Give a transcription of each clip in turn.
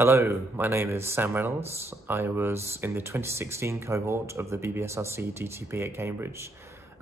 Hello, my name is Sam Reynolds. I was in the 2016 cohort of the BBSRC DTP at Cambridge.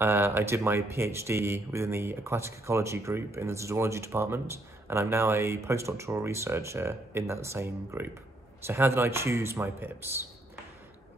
Uh, I did my PhD within the aquatic ecology group in the zoology department, and I'm now a postdoctoral researcher in that same group. So how did I choose my PIPs?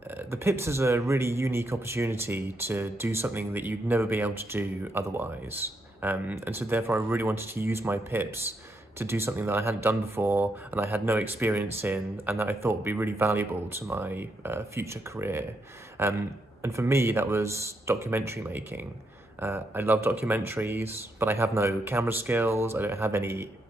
Uh, the PIPs is a really unique opportunity to do something that you'd never be able to do otherwise. Um, and so therefore I really wanted to use my PIPs to do something that I hadn't done before and I had no experience in and that I thought would be really valuable to my uh, future career. Um, and for me, that was documentary making. Uh, I love documentaries, but I have no camera skills, I don't have any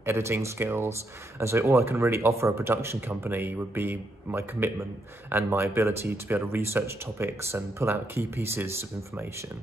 editing skills, and so all I can really offer a production company would be my commitment and my ability to be able to research topics and pull out key pieces of information.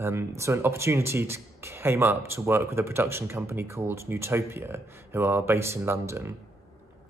Um, so an opportunity to, came up to work with a production company called Nutopia, who are based in London.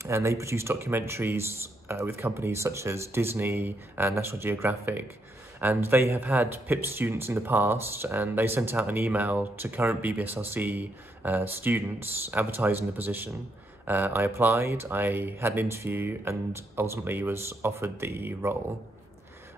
And they produce documentaries uh, with companies such as Disney and National Geographic. And they have had PIP students in the past, and they sent out an email to current BBSRC uh, students advertising the position. Uh, I applied, I had an interview, and ultimately was offered the role.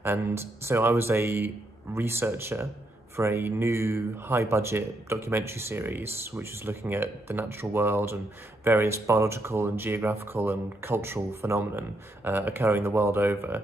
And so I was a researcher for a new high budget documentary series which was looking at the natural world and various biological and geographical and cultural phenomenon uh, occurring the world over.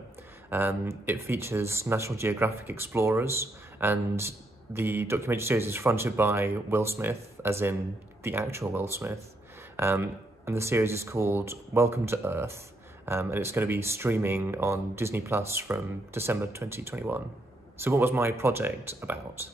Um, it features National Geographic explorers and the documentary series is fronted by Will Smith, as in the actual Will Smith. Um, and the series is called Welcome to Earth um, and it's going to be streaming on Disney Plus from December 2021. So what was my project about?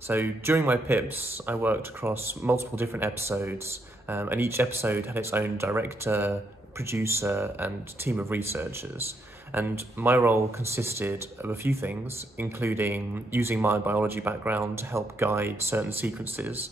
So during my PIPs, I worked across multiple different episodes um, and each episode had its own director, producer and team of researchers. And my role consisted of a few things, including using my biology background to help guide certain sequences,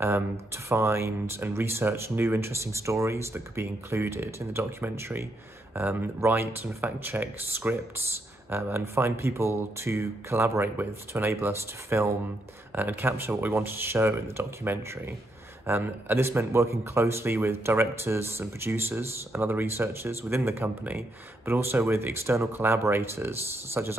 um, to find and research new interesting stories that could be included in the documentary, um, write and fact check scripts, um, and find people to collaborate with to enable us to film uh, and capture what we wanted to show in the documentary. Um, and this meant working closely with directors and producers and other researchers within the company, but also with external collaborators such as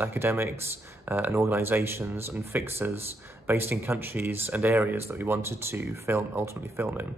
academics uh, and organisations and fixers based in countries and areas that we wanted to film, ultimately film in.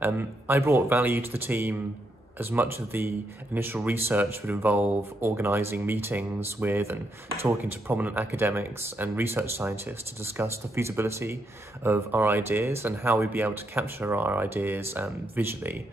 Um, I brought value to the team as much of the initial research would involve organising meetings with and talking to prominent academics and research scientists to discuss the feasibility of our ideas and how we'd be able to capture our ideas um, visually.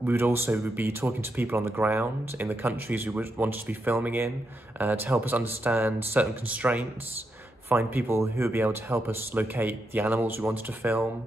We would also be talking to people on the ground in the countries we would wanted to be filming in uh, to help us understand certain constraints, find people who would be able to help us locate the animals we wanted to film,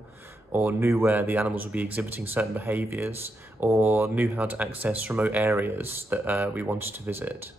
or knew where the animals would be exhibiting certain behaviours, or knew how to access remote areas that uh, we wanted to visit.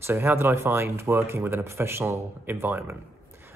So how did I find working within a professional environment?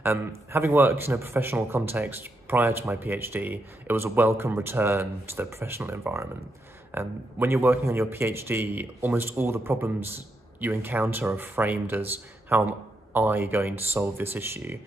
Um, having worked in a professional context prior to my PhD, it was a welcome return to the professional environment. Um, when you're working on your PhD, almost all the problems you encounter are framed as how am I going to solve this issue?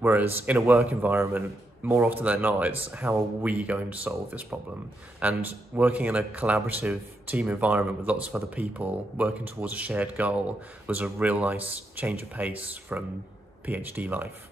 Whereas in a work environment, more often than not, it's how are we going to solve this problem? And working in a collaborative team environment with lots of other people working towards a shared goal was a real nice change of pace from PhD life.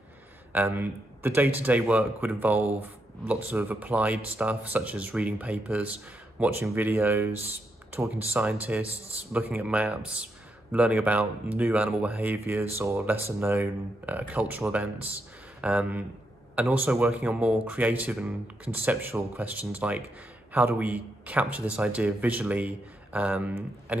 Um, the day-to-day work would involve lots of applied stuff, such as reading papers, watching videos, talking to scientists, looking at maps, learning about new animal behaviours or lesser known uh, cultural events, um, and also working on more creative and conceptual questions like how do we capture this idea visually um, and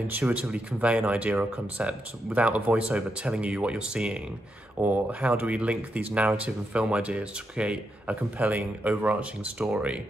intuitively convey an idea or concept without a voiceover telling you what you're seeing? Or how do we link these narrative and film ideas to create a compelling overarching story?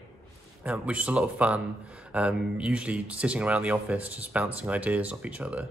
Um, which is a lot of fun, um, usually sitting around the office just bouncing ideas off each other.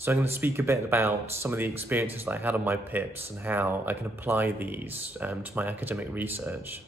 So I'm going to speak a bit about some of the experiences that I had on my PIPs and how I can apply these um, to my academic research.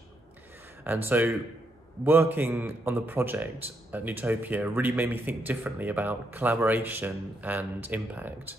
And so working on the project at Nutopia really made me think differently about collaboration and impact.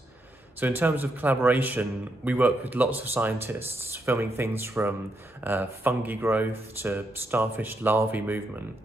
So in terms of collaboration, we work with lots of scientists filming things from uh, fungi growth to starfish larvae movement.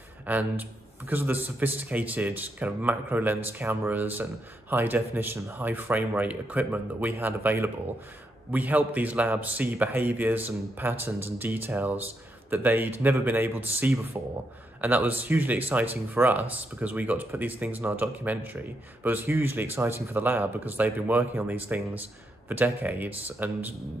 And because of the sophisticated kind of macro lens cameras and high definition, high frame rate equipment that we had available, we helped these labs see behaviors and patterns and details that they'd never been able to see before. And that was hugely exciting for us because we got to put these things in our documentary, but it was hugely exciting for the lab because they've been working on these things for decades and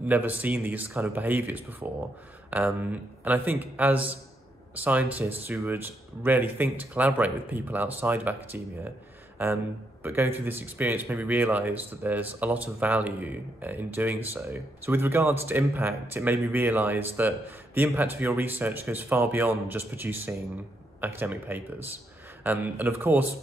never seen these kind of behaviors before. Um, and I think as scientists who would rarely think to collaborate with people outside of academia, um, but going through this experience made me realise that there's a lot of value uh, in doing so. So with regards to impact, it made me realise that the impact of your research goes far beyond just producing academic papers. Um, and of course,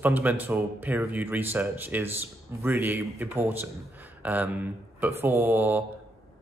fundamental peer-reviewed research is really important. Um, but for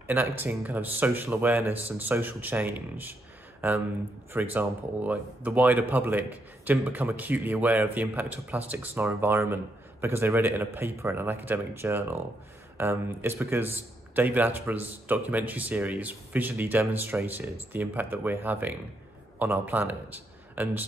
enacting kind of social awareness and social change, um, for example, like the wider public didn't become acutely aware of the impact of plastics on our environment because they read it in a paper in an academic journal. Um, it's because David Attenborough's documentary series visually demonstrated the impact that we're having on our planet. And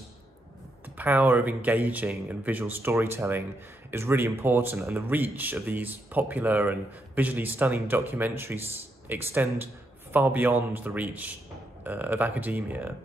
the power of engaging and visual storytelling is really important and the reach of these popular and visually stunning documentaries extend far beyond the reach uh, of academia.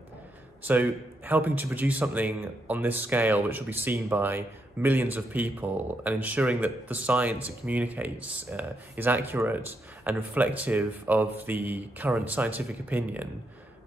So helping to produce something on this scale which will be seen by millions of people and ensuring that the science it communicates uh, is accurate and reflective of the current scientific opinion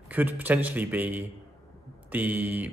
could potentially be the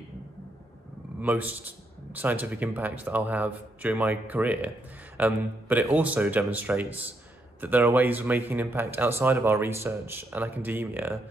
most scientific impact that I'll have during my career. Um, but it also demonstrates that there are ways of making an impact outside of our research and academia.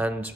And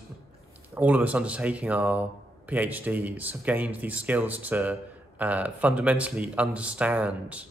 all of us undertaking our PhDs have gained these skills to uh, fundamentally understand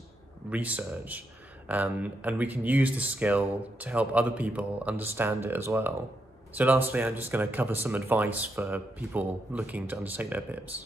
research. Um, and we can use this skill to help other people understand it as well. So lastly, I'm just going to cover some advice for people looking to undertake their PIPs.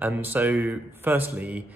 Um, so firstly,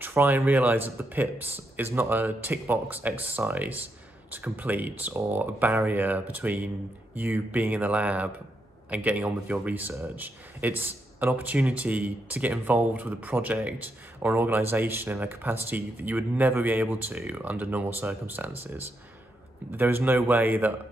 try and realise that the PIPs is not a tick box exercise to complete or a barrier between you being in the lab and getting on with your research. It's an opportunity to get involved with a project or an organisation in a capacity that you would never be able to under normal circumstances. There is no way that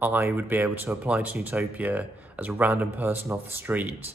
I would be able to apply to Nutopia as a random person off the street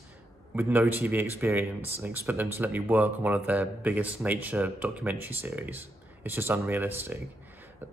with no TV experience and expect them to let me work on one of their biggest nature documentary series. It's just unrealistic.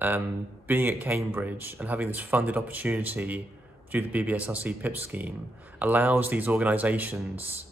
Um, being at Cambridge and having this funded opportunity through the BBSRC PIP scheme allows these organisations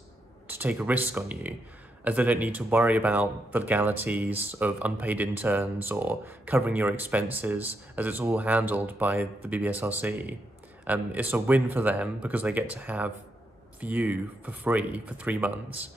to take a risk on you as they don't need to worry about the legalities of unpaid interns or covering your expenses as it's all handled by the BBSRC. Um, it's a win for them because they get to have you for free for three months.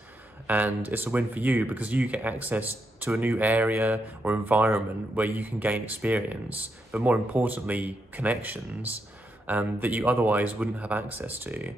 And it's a win for you because you get access to a new area or environment where you can gain experience, but more importantly, connections um, that you otherwise wouldn't have access to.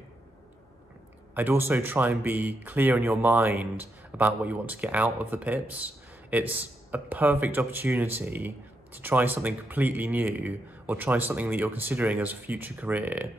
I'd also try and be clear in your mind about what you want to get out of the PIPs. It's a perfect opportunity to try something completely new or try something that you're considering as a future career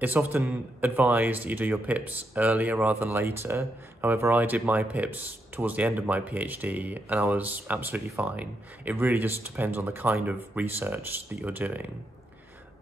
it's often advised that you do your PIPs earlier rather than later. However, I did my PIPs towards the end of my PhD and I was absolutely fine. It really just depends on the kind of research that you're doing.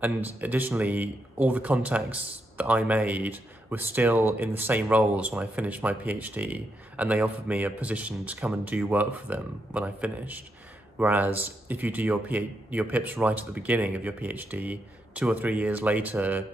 And additionally, all the contacts that I made were still in the same roles when I finished my PhD and they offered me a position to come and do work for them when I finished. Whereas if you do your, P your PIPs right at the beginning of your PhD, two or three years later,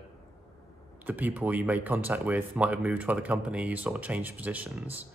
the people you made contact with might have moved to other companies or changed positions.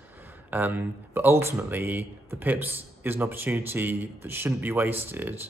Um, but ultimately, the PIPS is an opportunity that shouldn't be wasted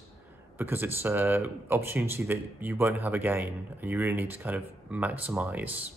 because it's an opportunity that you won't have again and you really need to kind of maximize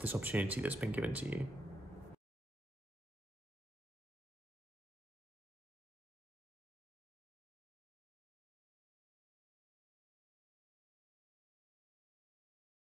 this opportunity that's been given to you.